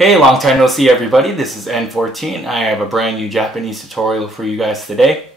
Hey, long time no see everybody. This is N14. I have a brand new Japanese tutorial for you guys today.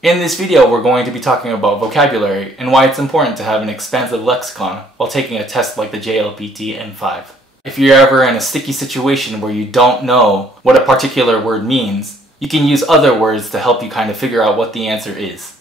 In this video, we're going to be talking about vocabulary and why it's important to have an expansive lexicon while taking a test like the JLPT N5. If you're ever in a sticky situation where you don't know what a particular word means, you can use other words to help you kind of figure out what the answer is.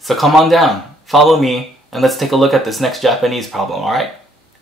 So come on down, follow me, and let's take a look at this next Japanese problem, alright?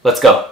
Let's go.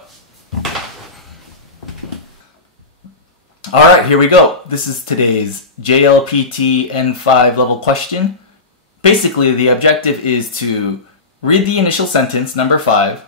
Alright, here we go. This is today's JLPT N5 level question. Basically, the objective is to read the initial sentence, number 5,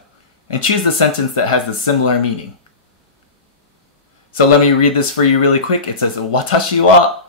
and choose the sentence that has the similar meaning. So let me read this for you really quick. It says, Watashi wa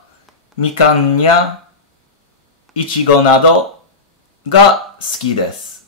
ichigo nado ga suki desu.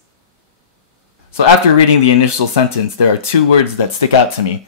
So after reading the initial sentence, there are two words that stick out to me.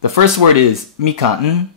The first word is mikan,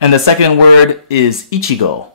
and the second word is ichigo.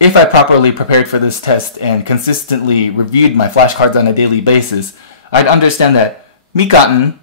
If I properly prepared for this test and consistently reviewed my flashcards on a daily basis, I'd understand that mikan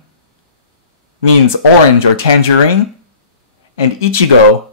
means orange or tangerine, and ichigo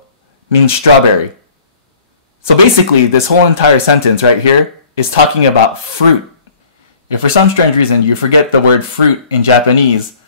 means strawberry. So basically, this whole entire sentence right here is talking about fruit. If for some strange reason you forget the word fruit in Japanese,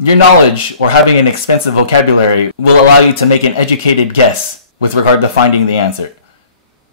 your knowledge or having an expensive vocabulary will allow you to make an educated guess with regard to finding the answer.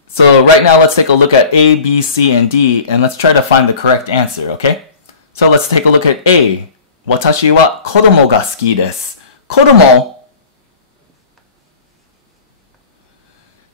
So right now let's take a look at A, B, C, and D and let's try to find the correct answer, okay? So let's take a look at A. 私は子供が好きです。子供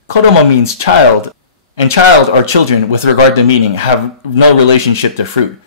Kodomo means child, and child or children with regard to meaning have no relationship to fruit.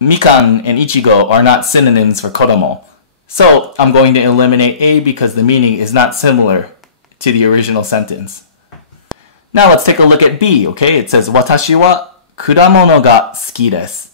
Mikan and Ichigo are not synonyms for Kodomo. So I'm going to eliminate A because the meaning is not similar to the original sentence. Now let's take a look at B, okay? It says, Watashi wa kudamono ga suki desu.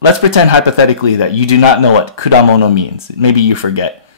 Let's pretend hypothetically that you do not know what kudamono means. Maybe you forget.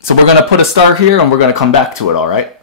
So we're going to put a star here and we're going to come back to it, alright?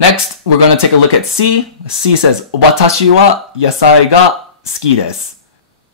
Next, we're going to take a look at C. C says, Watashi wa yasai ga suki desu.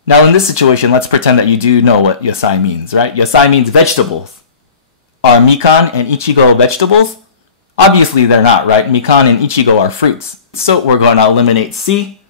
Now in this situation, let's pretend that you do know what yasai means, right? Yasai means vegetables. Are mikan and ichigo vegetables? Obviously they're not, right? Mikan and ichigo are fruits. So we're going to eliminate C.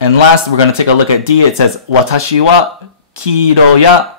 And last, we're going to take a look at D. It says, Watashi wa kiiro ya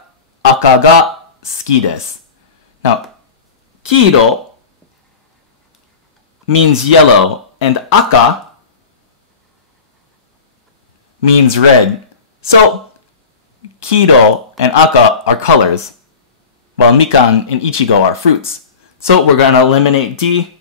aka ga suki desu. Now, kiiro means yellow, and aka means red. So, kiiro and aka are colors, while mikan and ichigo are fruits. So we're going to eliminate D,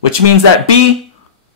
which means that B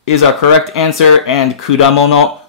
is our correct answer, and kudamono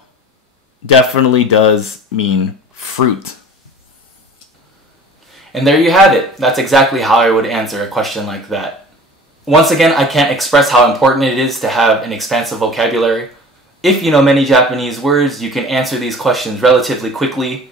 definitely does mean fruit. And there you have it. That's exactly how I would answer a question like that. Once again, I can't express how important it is to have an expansive vocabulary. If you know many Japanese words, you can answer these questions relatively quickly.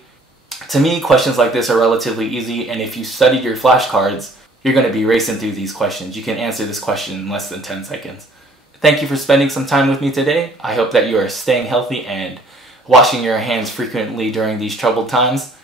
To me, questions like this are relatively easy, and if you studied your flashcards, you're going to be racing through these questions. You can answer this question in less than 10 seconds. Thank you for spending some time with me today. I hope that you are staying healthy and washing your hands frequently during these troubled times.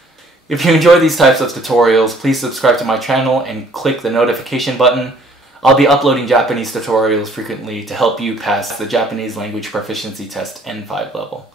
If you enjoy these types of tutorials, please subscribe to my channel and click the notification button I'll be uploading Japanese tutorials frequently to help you pass the Japanese language proficiency test N5 level.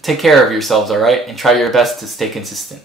Take care of yourselves, alright? And try your best to stay consistent.